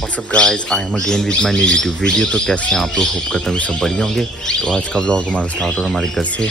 What's up guys I am again with my new YouTube video तो कैसे हैं आप लोग? होप करता हूँ सब बढ़िया होंगे। तो आज का ब्लॉग हमारा स्टार्ट हो रहा हमारे घर से।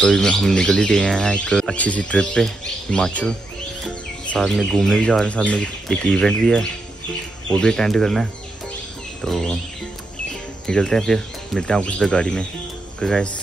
तो हम निकल ही रहे हैं एक अच्छी सी ट्रिप पे, हिमाचल। साथ में घूमने भी जा रहे हैं, साथ में एक इवेंट भी है। वो भी अटेंड करना है। तो निकलते हैं फिर, मिलते हैं आपको सीधा गाड़ी में। गाइस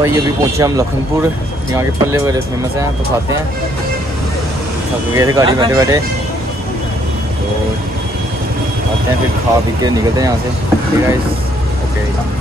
भाई अभी पहुँचे हम लखनपुर। यहाँ के पल्ले वगैरह फ़ेमस हैं तो खाते हैं। थक गए थे गाड़ी बैठे बैठे। तो आते हैं फिर खा पी के निकलते हैं यहाँ से। ठीक है ओके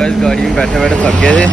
बस गाड़ी में बैठे बैठे थक गए थे।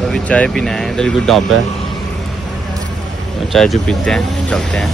तो अभी चाय पीने है। इधर कोई ढाबा है। चाय जो पीते हैं, चलते हैं।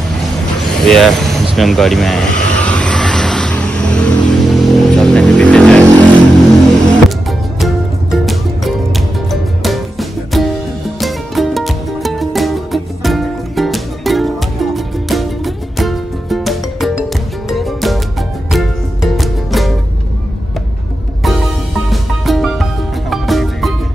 ये है, जिसमें हम गाड़ी में आए हैं।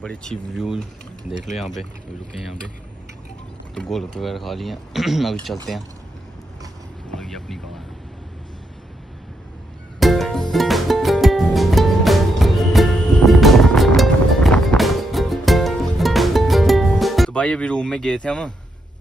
बड़ी अच्छी व्यू देख लो यहाँ पे रुके यहाँ पे। तो गोलगप्पे वगैरह खा लिए अभी चलते हैं। आगे अपनी कहाँ तो भाई, अभी रूम में गए थे हम।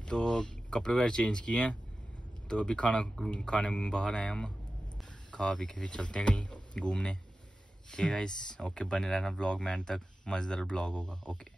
तो कपड़े वगैरह चेंज किए हैं। तो अभी खाना, खाने बाहर आए हम। खा पी के फिर चलते हैं कहीं घूमने। ठीक है गाइस ओके बने रहना ब्लॉग में एंड तक. मज़ेदार ब्लॉग होगा. ओके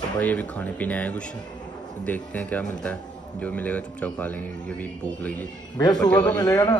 तो भाई अभी खाने पीने आए कुछ? तो देखते हैं क्या मिलता है. जो मिलेगा चुपचाप खा लेंगे ये भी भूख लगी भैया सुबह तो मिलेगा ना?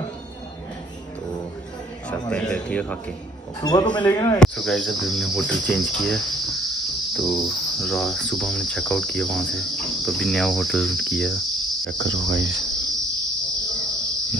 तो चलते हैं ठीक है खा के सुबह तो मिलेगा ना? तो गाइस अभी हमने होटल चेंज किया तो रात सुबह हमने चेकआउट किया वहाँ से. तो अभी नया होटल किया चेक करो गाइस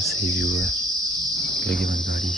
सही व्यू है. लेकिन गाड़ी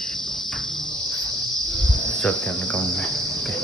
चलते हैं कमरे में। ओके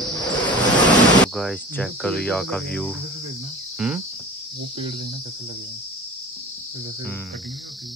गाइस चेक करो यहाँ का व्यू हम्म? वो पेड़ देखना कैसे लगे हैं। जैसे हम्म। कटिंग नहीं होती।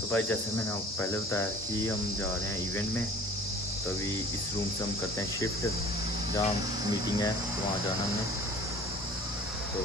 तो भाई जैसे मैंने आपको पहले बताया कि हम जा रहे हैं इवेंट में तो अभी इस रूम से हम करते हैं शिफ्ट जहाँ मीटिंग है तो वहाँ जाना हमने। तो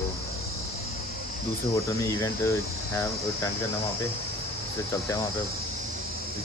दूसरे होटल में इवेंट है अटेंड करना वहाँ पे। तो चलते हैं वहाँ पे।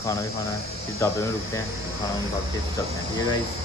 खाना भी खाना है। फिर ढाबे में रुकते हैं, खाना वाना खा के चलते हैं। ठीक है गाइस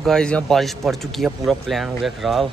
तो गाइस यहाँ बारिश पड़ चुकी है पूरा प्लान हो गया ख़राब।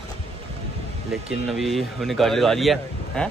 लेकिन अभी उन्होंने गाड़ी लगा लिया है।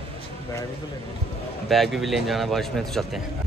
बैग भी, भी लेने जाना बारिश में तो चलते हैं।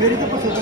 मेरी तो पसंद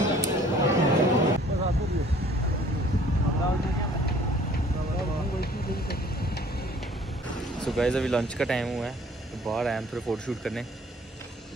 सो गाइज़ अभी लंच का टाइम हुआ है। तो बाहर आए हम थोड़ा फ़ोटो शूट करने।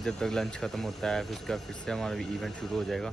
जब तक लंच ख़त्म होता है, फिर उसके बाद फिर से हमारा इवेंट शुरू हो जाएगा।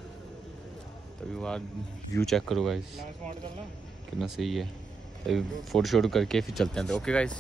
तभी बाहर व्यू चेक करो गाइज़ कितना सही है। अभी फ़ोटो शूट करके फिर चलते हैं तो ओके गाइस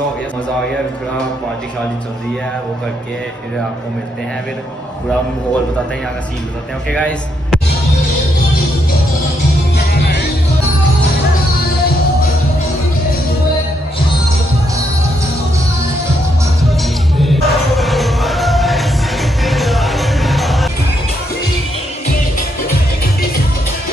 हो गया मज़ा आ गया। थोड़ा पार्टी शार्टी चल रही है, वो करके फिर आपको मिलते हैं। फिर पूरा माहौल बताते हैं, यहाँ का सीन बताते हैं। ओके गाइस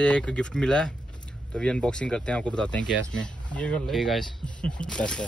से एक गिफ्ट मिला है तो अभी अनबॉक्सिंग करते हैं आपको बताते हैं क्या है इसमें। ये कर ले। गाइस है।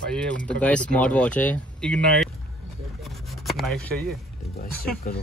भाई ये तो गाइस स्मार्ट वॉच है। इग्नाइट नाइफ चाहिए? तो गाइस चेक करो।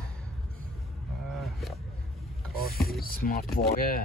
स्मार्ट वॉच है।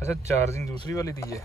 अच्छा चार्जिंग दूसरी वाली दी है।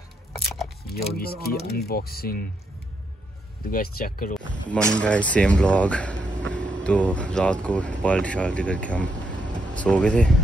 ये होगी इसकी अनबॉक्सिंग तो गाइस चेक करो। मॉर्निंग गाइस सेम ब्लॉग तो रात को पार्टी शार्टी करके हम सो गए थे।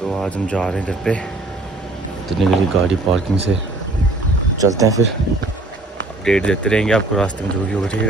तो आज हम जा रहे हैं घर पे। तो निकली गाड़ी पार्किंग से। चलते हैं फिर। अपडेट देते रहेंगे आपको रास्ते में जो भी होगा, ठीक है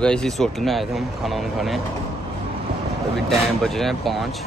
गाइस इस होटल में आए थे हम, खाना वाना खाने। अभी टाइम बज रहे हैं पाँच।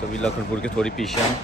तो अभी लखनपुर के थोड़ी पीछे हैं।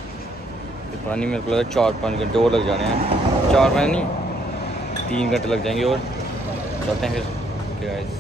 पता नहीं, मेरे को लगा चार पाँच घंटे और लग जाने हैं। चार पाँच नहीं, तीन घंटे लग जाएँगे और। चलते हैं फिर। Guys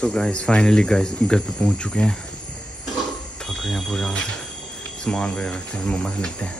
so guys finally guys घर पे पहुँच चुके हैं। थक रहे हैं पूरा। सामान वगैरह रखते हैं मम्मा से मिलते हैं।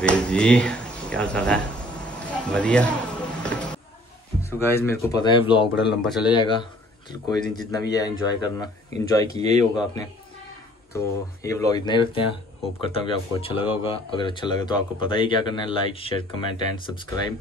बेल जी क्या चल रहा है? बढ़िया। सो गाइस मेरे को पता है ब्लॉग बड़ा लंबा चला जाएगा। चलो कोई नहीं जितना भी है एंजॉय करना। एंजॉय किया ही होगा आपने। तो ये ब्लॉग इतना ही रखते हैं। होप करता हूँ कि आपको अच्छा लगा होगा। अगर अच्छा लगा तो आपको पता ही क्या करना है। Like share comment and subscribe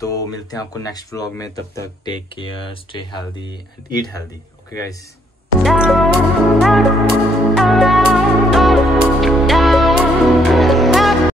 तो मिलते हैं आपको नेक्स्ट ब्लॉग में। तब तक take care stay healthy and eat healthy okay guys